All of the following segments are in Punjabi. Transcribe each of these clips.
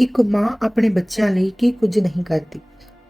ਇੱਕ ਮਾਂ ਆਪਣੇ ਬੱਚਿਆਂ ਲਈ ਕੀ ਕੁਝ ਨਹੀਂ ਕਰਦੀ।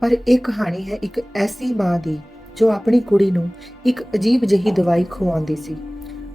ਪਰ ਇਹ ਕਹਾਣੀ ਹੈ ਇੱਕ ਐਸੀ ਮਾਂ ਦੀ, ਜੋ ਆਪਣੀ ਕੁੜੀ ਨੂੰ ਇੱਕ ਅਜੀਬ ਜਿਹੀ ਦਵਾਈ ਖਵਾਉਂਦੀ ਸੀ।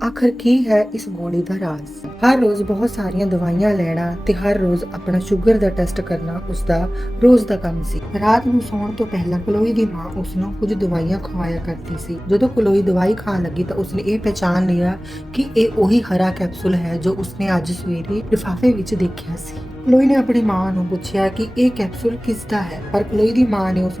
ਆਖਰ ਕੀ ਹੈ ਇਸ ਗੋਲੀ ਦਾ ਰਾਜ਼? ਹਰ ਰੋਜ਼ ਬਹੁਤ ਸਾਰੀਆਂ ਦਵਾਈਆਂ ਲੈਣਾ ਤੇ ਹਰ ਰੋਜ਼ ਆਪਣਾ ਸ਼ੂਗਰ ਦਾ ਟੈਸਟ ਕਰਨਾ ਉਸ ਦਾ ਰੋਜ਼ ਦਾ ਕੰਮ ਸੀ। ਰਾਤ ਨੂੰ ਸੌਣ ਤੋਂ ਪਹਿਲਾਂ ਕਲੋਈ ਦੀ ਮਾਂ ਉਸ ਨੂੰ ਕੁਝ ਦਵਾਈਆਂ ਖਵਾਇਆ ਕਰਦੀ ਸੀ। ਜਦੋਂ ਕਲੋਈ ਦਵਾਈ ਖਾਣ ਲੱਗੀ ਤਾਂ ਉਸਨੇ ਇਹ ਪਛਾਣ ਲਿਆ ਕਿ ਇਹ ਉਹੀ ਹਰਾ ਕੈਪਸੂਲ ਹੈ ਜੋ ਉਸਨੇ ਅੱਜ ਸਵੇਰੇ ਲਿਫਾਫੇ ਵਿੱਚ ਦੇਖਿਆ ਸੀ। ਕਲੋਈ ਨੇ ਆਪਣੀ ਮਾਂ ਨੂੰ ਪੁੱਛਿਆ ਕਿ ਇਹ ਕੈਪਸੂਲ ਕਿਸ ਦਾ ਹੈ? ਪਰ ਕਲੋਈ ਦੀ ਮਾਂ ਨੇ ਉਸ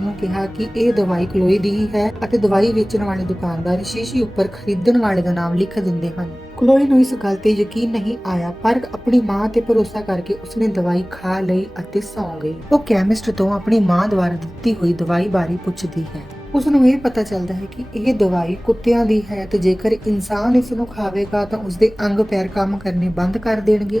ਨੂੰ ਕਿਹਾ ਕਿ ਇਹ ਦਵਾਈ ਕਲੋਈ ਦੀ ਹੀ ਹੈ ਅਤੇ ਦਵਾਈ ਵੇਚਣ ਵਾਲੇ ਦੁਕਾਨਦਾਰ ਸ਼ੀਸ਼ੀ ਉੱਪਰ ਖਰੀਦਣ ਵਾਲੇ ਦਾ ਨਾਮ ਲਿਖ ਦਿੰਦੇ ਹਨ। ਕਲੋਈ ਨੂੰ ਇਸ ਗੱਲ ਤੇ ਯਕੀਨ ਨਹੀਂ ਆਇਆ, ਪਰ ਆਪਣੀ ਮਾਂ ਤੇ ਭਰੋਸਾ ਕਰਕੇ ਉਸਨੇ ਦਵਾਈ ਖਾ ਲਈ ਅਤੇ ਸੌਂ ਗਈ। ਉਹ ਕੈਮਿਸਟ ਤੋਂ ਆਪਣੀ ਮਾਂ ਦੁਆਰਾ ਦਿੱਤੀ ਹੋਈ ਦਵਾਈ ਬਾਰੇ ਪੁੱਛਦੀ ਹੈ। ਉਸ ਨੂੰ ਇਹ ਪਤਾ ਚੱਲਦਾ ਹੈ ਕਿ ਇਹ ਦਵਾਈ ਕੁੱਤਿਆਂ ਦੀ ਹੈ ਤੇ ਜੇਕਰ ਇਨਸਾਨ ਇਸ ਨੂੰ ਖਾਵੇਗਾ ਤਾਂ ਉਸ ਦੇ ਅੰਗ ਪੈਰ ਕੰਮ ਕਰਨੇ ਬੰਦ ਕਰ ਦੇਣਗੇ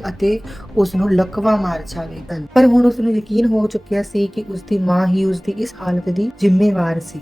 ਅਤੇ ਉਸ ਨੂੰ ਲਕਵਾ ਮਾਰ ਜਾਵੇਗਾ। ਪਰ ਹੁਣ ਉਸ ਨੂੰ ਯਕੀਨ ਹੋ ਚੁੱਕਿਆ ਸੀ ਕਿ ਉਸ ਦੀ ਮਾਂ ਹੀ ਉਸ ਦੀ ਇਸ ਹਾਲਤ ਦੀ ਜ਼ਿੰਮੇਵਾਰ ਸੀ।